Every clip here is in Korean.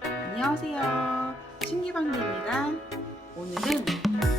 안녕하세요. 신기방기입니다. 오늘은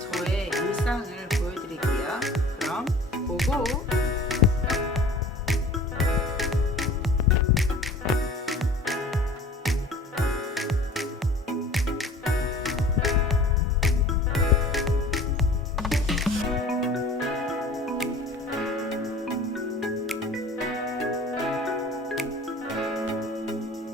저의 일상을 보여드릴게요. 그럼 보고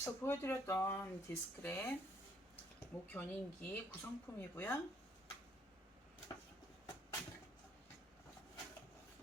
앞서 보여드렸던 디스크랩 목 견인기 구성품이고요.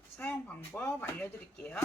사용 방법 알려드릴게요.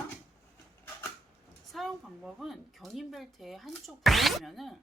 사용 방법은 견인 벨트의 한쪽 부착면을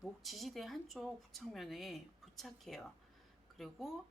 목 지지대 한쪽 부착면에 부착해요. 그리고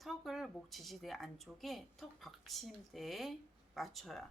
턱을 목 지지대 안쪽에 턱 받침대에 맞춰요.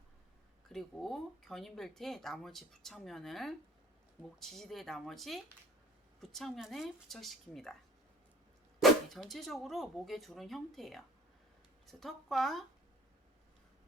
그리고 견인 벨트의 나머지 부착면을 목 지지대 나머지 부착면에 부착시킵니다. 네, 전체적으로 목에 두른 형태예요. 그래서 턱과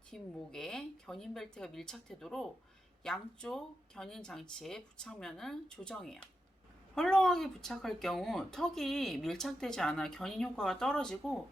뒷목에 견인 벨트가 밀착되도록 양쪽 견인 장치의 부착면을 조정해요. 헐렁하게 부착할 경우 턱이 밀착되지 않아 견인 효과가 떨어지고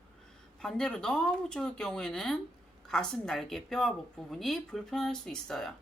반대로 너무 좁을 경우에는 가슴 날개 뼈와 목 부분이 불편할 수 있어요.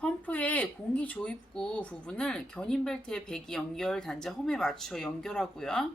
펌프의 공기 조입구 부분을 견인 벨트의 배기 연결 단자 홈에 맞춰 연결하고요.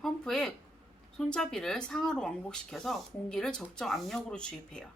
펌프에 손잡이를 상하로 왕복시켜서 공기를 적정 압력으로 주입해요.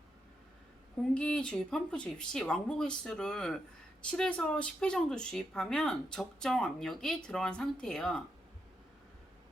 공기 주입 펌프 주입 시 왕복 횟수를 7에서 10회 정도 주입하면 적정 압력이 들어간 상태예요.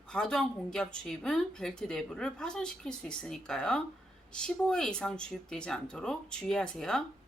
과도한 공기압 주입은 벨트 내부를 파손시킬 수 있으니까요. 15회 이상 주입되지 않도록 주의하세요.